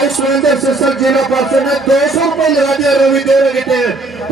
भाई सुरेंद्र सिसर जिला पार्षद ने दो सौ रुपए लगा दिया रवि दे रहे थे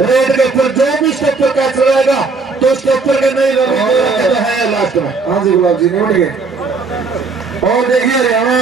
रेड के ऊपर जो भी स्टेप पर कैच लगाएगा तो स्टेप पर के नहीं रवि दे रहे तो है लास्ट में। हाँ जी गुलाब जी निपट गए और देखिए हरियाणा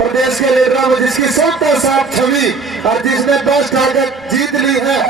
प्रदेश के लीडरों में जिसकी सबका साथ छवि और जिसने दस टारगेट जीत ली है।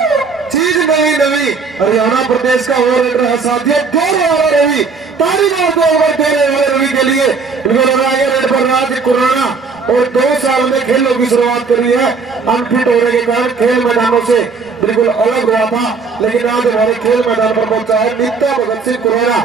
चीज़ नवी नवी। हरियाणा प्रदेश का वो लीडर है साथियों दौरे वाला रवि तारी मार दो ओवर वाले रवि के लिए। बिल्कुल आगे रेड पर राज कुराना और दो साल में खेलों की शुरुआत करी है। अनफिट होने के कारण खेल मैदानों से बिल्कुल अलग हुआ था, लेकिन आज हमारे खेल मैदान पर पहुँचा है नीता भगत सिंह कुरेरा।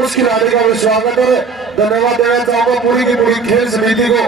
उस खिलाड़ी का स्वागत है। धन्यवाद देना चाहूँगा पूरी की पूरी खेल समिति को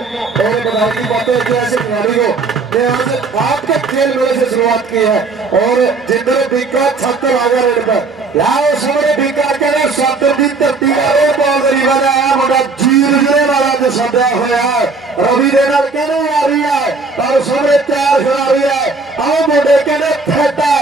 और बधाई की बातें ऐसे खिलाड़ी को आज आपके खेल मेले से शुरुआत की है। और जिंदर बीका छत्तर आ गया रेड पर यार सामने बीका के ना सत्तर दी धरती का वो बहुत गरीब आया मुंडा जीर जने वाला जो सदा होया है रवि दे नाल कहने आ रही है और सामने चार खिलाड़ी है आओ मुंडे कहने फैटा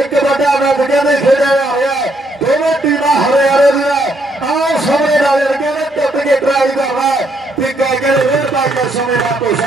एक बड़ा मैच कहने खेला जा रहा है दोनों टीमां हरे हरे दी है आओ सामने डाले कहने टप के ट्राई कर रहा है बीका कहने रेड पाकर समय वापस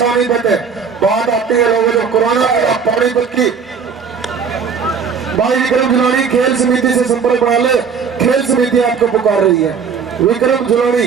पुराना दिन स्वामी बटे बात आती है लोगों जो कोरोना का पानी बक्की भाई विक्रम जुलानी खेल समिति से संपर्क बना ले खेल समिति आपको पुकार रही है विक्रम जुलानी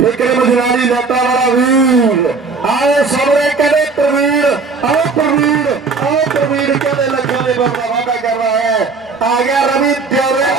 विक्रम जुलानी लता वाला वीर आओ सामने करे प्रवीण आओ प्रवीण आओ प्रवीण कहने लखा ने बड़ा वादा कर रहा है आ गया रवि ब्यौरे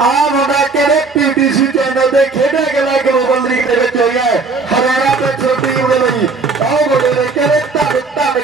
आ मुंडा कहने पीटीसी चैनल ਦੇ ਖੇਡਿਆ ਗਿਆ ਗਲੋਬਲ ਲੀਗ ਦੇ ਵਿੱਚ ਹੋਇਆ ਹੈ ਹਰਿਆਣਾ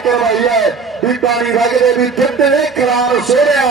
ਕਰਵਾਈ ਹੈ। ਵੀ ਪਾਣੀ ਵਗਦੇ ਵੀ ਠੱਡੇ ਖਰਾਬ ਸੋਹਰਿਆ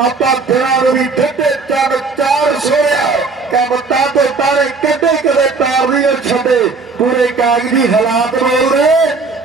ਆਪਾਂ ਦਿਨਾਂ ਨੂੰ ਵੀ ਠੱਡੇ ਚੱਬ ਚਾਰ ਸੋਹਰਿਆ ਕੰਮ ਤਾਂ ਤੋਂ ਤਾਰੇ ਕੱਢੇ ਕਦੇ ਤਾਰ ਨਹੀਂ ਛੱਡੇ। ਪੂਰੇ ਕਾਗਜ਼ੀ ਹਾਲਾਤ ਬੋਲਦੇ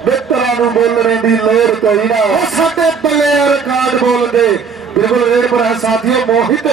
ਮਿੱਤਰਾਂ ਨੂੰ ਬੋਲਣ ਦੀ ਲੋੜ ਕੋਈ ਨਾ। ਉਹ ਸਾਡੇ ਬੱਲੇ ਰਿਕਾਰਡ ਬੋਲਦੇ ਬਿਲਕੁਲ ਰੇਡ ਪਰ ਸਾਥੀਓ, ਮੋਹਿਤ।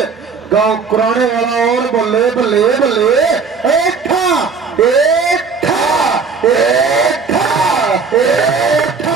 ਗਾਉ ਕੁਰਾਣੇ ਵਾਲਾ ਔਰ ਬੱਲੇ ਬੱਲੇ ਬੱਲੇ। ਏਠਾ ਏਠਾ ਏਠਾ ਏਠਾ।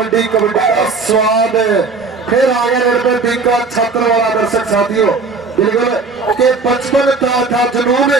कबड्डी कबड्डी का स्वाद। फिर आगे रेड पे छत्र वाला दर्शक साथियों, बिल्कुल के बचपन था था जुनून।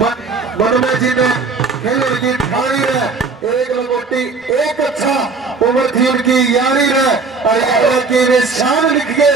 मन मन में जी ने खेल की ठानी है। एक लंगोटी एक अच्छा उम्र थी उनकी, यानी रहे हरियाणा की वे शान लिख के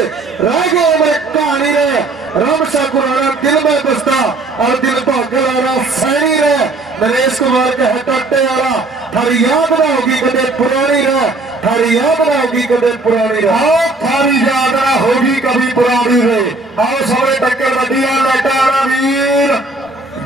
रह गए उम्र कहानी रहे राम कुराना दिल में बसता और दिल भागल आना सैनी रहे नरेश कुमार के हटाटे आना थारी याद ना होगी कदे पुरानी रहे ਹਰੀਆ ਬਣਾਉਗੀ ਕਦੇ ਪੁਰਾਣੀ ਆਓ ਖਾਰੀ ਯਾਦਰਾ ਹੋ ਗਈ ਕਦੀ ਪੁਰਾਣੀ ਵੇ। ਆਓ ਸਾਰੇ ਟੱਕਰ ਵੱਡੀਆਂ ਲਟਾਰਾ ਵੀਰ।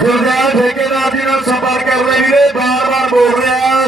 ਗੁਰਦਾਸ ਠੇਕੇਦਾਰ ਜੀ ਨਾਲ ਸੰਪਰਕ ਕਰ ਰਹੇ ਵੀਰੇ ਬਾਰ-ਬਾਰ ਬੋਲ ਰਿਹਾ।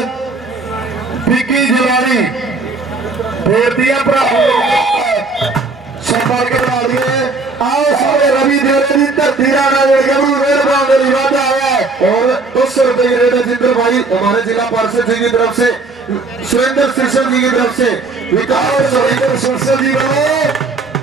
ਵਿੱਕੀ ਜਲਾਲੀ ਬੇਟੀਆਂ ਭਰਾਵਾਂ ਸੰਪਰਕ ਕਰ ਲਈਏ। ਆਓ ਸਾਰੇ ਰਵੀ ਦੇਵ ਦੀ ਧਰਤੀ ਰਾਣਾ रेड भाई, हमारे जिला पार्षद जी की तरफ़ से, सुरेंद्र सिरसर जी की तरफ़ से, विकास सुरेंद्र जी को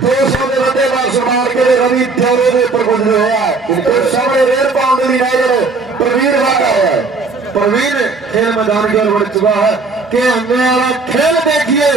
दो सौ संभाल के रवि देवरे के ऊपर गुजरे हुआ है तो सामने प्रवीण वादा है। खेल मैदान की ओर बढ़ चुका है हमने वाला खेल देखिए।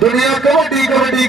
दुनिया कबड्डी कबड्डी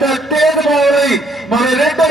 तक तेज रही। माने रेड पर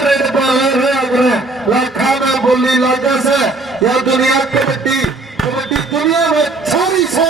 लाखा में बोली लागा से। या दुनिया कबड्डी कबड्डी दुनिया में छारी से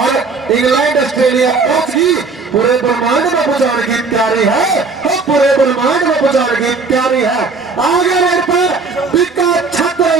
और इंग्लैंड, ऑस्ट्रेलिया पहुँच गई पूरे ब्रह्मांड में पहुँचाने की तैयारी है। और पूरे ब्रह्मांड में पहुँचाने की तैयारी है। आगे रेड पर बिका छत्र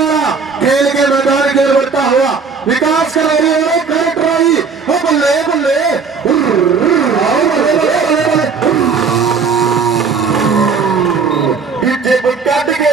खेल के मैदान की बढ़ता हुआ। विकास कर रही है करेक्ट रही। हो, बल्ले बल्ले।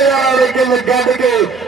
जाना लेकिन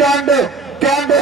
कंड है कंड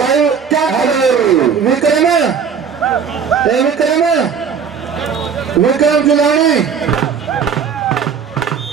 विक्रम ए विक्रम विक्रम जुलानी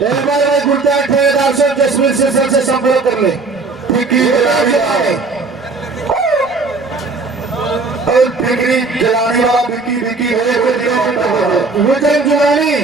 एक बार मैं गुलजार ठेकेदार से जसवीर से संपर्क कर ले फिक्री जलानी और फिक्री जलानी वाला विकी विकी है विक्रम जुलानी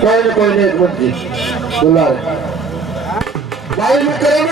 कोई नहीं कोई नहीं एक मिनट जी बुला रहे भाई मत करो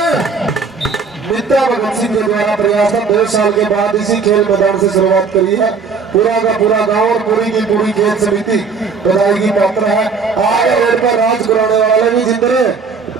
भगत सिंह के द्वारा प्रयास था दो साल के बाद इसी खेल मैदान से शुरुआत करी है पूरा का पूरा गाँव और पूरी की पूरी खेल समिति बधाई की पात्र है। आज रोड पर राज कराने वाले भी जिंदर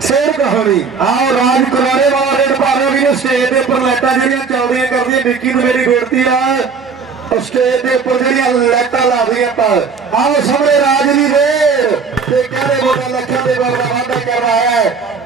शेर कहानी। आओ, राज कराने वाले रेड पाने भी स्टेज के उपर लाइटा जी चल रही कर दी विकी मेरी बेनती है। स्टेज के उपर जी लाइटा ला दी पर आओ, सामने राज जी दे कहने बोला लखा दे बाबा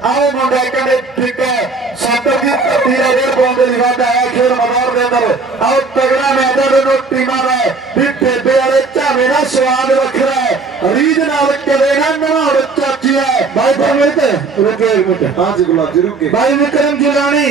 वादा कर रहा है आओ मुंडा कहने ठीक है सत्तर की धरती का रेड पाउंड ਦੀ ਵਾਦਾ ਹੈ ਖੇਡ ਮੈਦਾਨ ਦੇ ਅੰਦਰ ਆਓ ਤਗੜਾ ਮੈਦਾਨ ਦੇ ਟੀਮਾਂ ਦਾ ਵੀ ਟੇਬੇ ਵਾਲੇ ਝਾਵੇਂ ਦਾ ਸਵਾਦ ਵੱਖਰਾ ਹੈ ਰੀਜ ਨਾਲ ਕਦੇ ਨਾ ਨਹਾਉਣ ਚਾਚੀ ਹੈ ਬਾਈ ਪਰਮਿਤ ਰੁਕੇ ਇੱਕ ਮਿੰਟ ਹਾਂ ਜੀ ਗੁਲਾਬ ਜੀ ਰੁਕੇ ਬਾਈ ਵਿਕਰਮ ਜਿਲਾਣੀ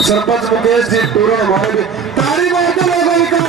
सरपंच मुकेश जी टूरन हमारे भी ताली मारते लोगों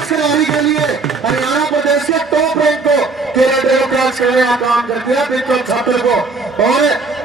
का काम करते हैं बिल्कुल छात्र को। और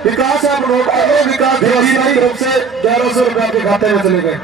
विकास आप नोट कर लो विकास धीरे की तरफ़ से ग्यारह सौ रुपए आपके खाते में चले गए।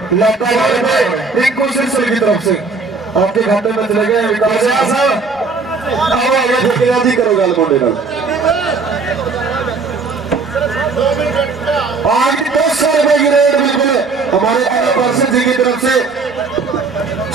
रिंकू सिलसिले की तरफ़ से। आपके खाते में चले गए विकास आओ आगे ठेकेदारी करो गल मुंडे आज दो सौ रुपए की रेट बिल्कुल हमारे पर्सन जी की तरफ़ से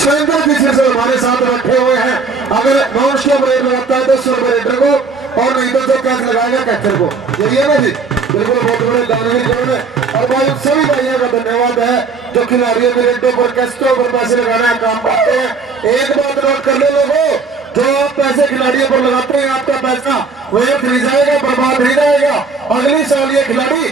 सुरेंद्र जी से हमारे साथ बैठे हुए हैं। अगर नॉन स्टॉप रेट लगाता है दस सौ लीटर को, और नहीं तो जो लगाएगा कैचर को। यही है ना जी? बिल्कुल बहुत बड़े दानवीर जवान है और भाई सभी भाइयों का धन्यवाद है, जो खिलाड़ियों के रेटों पर कैस्टों पर पैसे लगाने का काम करते हैं। एक बात नोट कर ले लोगों, जो आप पैसे खिलाड़ियों पर लगाते हैं, आपका पैसा व्यर्थ नहीं जाएगा बर्बाद नहीं जाएगा अगले साल ये खिलाड़ी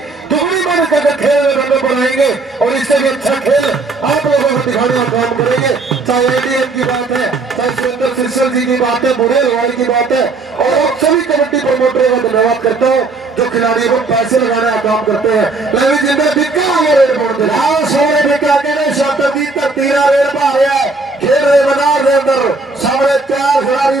दुगनी मेहनत करके खेल रन बनाएँगे, और इससे भी अच्छा खेल आप लोगों को दिखाने का काम करेंगे। चाहे एडीएम की बात है। चाहे सुरेंद्र सिरसल जी की बात है बुरे रवाल की बात है। और आप सभी कमेटी प्रमोटरों का धन्यवाद करता हूँ, जो खिलाड़ियों को पैसे लगाने का काम करते हैं। लेकिन जिनमें बिका आगे रेट बोलते हैं सोने बिका के ने शब्द की तीरा रेट पा रहा है। खेल रहे मैदान के अंदर। सामने चार खिलाड़ी,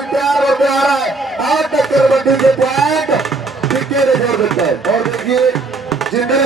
तैयार और तैयार है। आज तक कबड्डी के पॉइंट ने जोड़ देता है। और देखिए जिंदर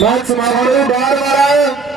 मैच समापन में बार मारा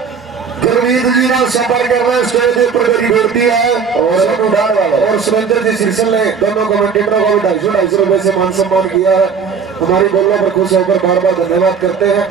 गुरमीत जी ਨਾਲ संपर्क कर रहे स्टेज ऊपर मेरी बेटी है। और उड़ान वाला और सुरेंद्र जी सिरसल ने दोनों कमेंटेटरों को ढाई सौ ढाई सौ रुपए से मान सम्मान किया है। हमारी बोलों पर खुश होकर बार बार धन्यवाद करते हैं।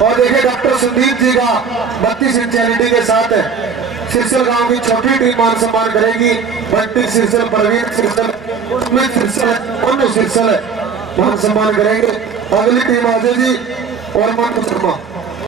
और देखिए डॉक्टर संदीप जी का बत्तीस इंच एलईडी के साथ सिरसल गाँव की छोटी टीम मान सम्मान करेगी। बंटी सिरसल प्रवीण सिरसल उन्मित सिरसल उन्नु सिरसल मान सम्मान करेंगे। अगली टीम अजय जी और मन शर्मा।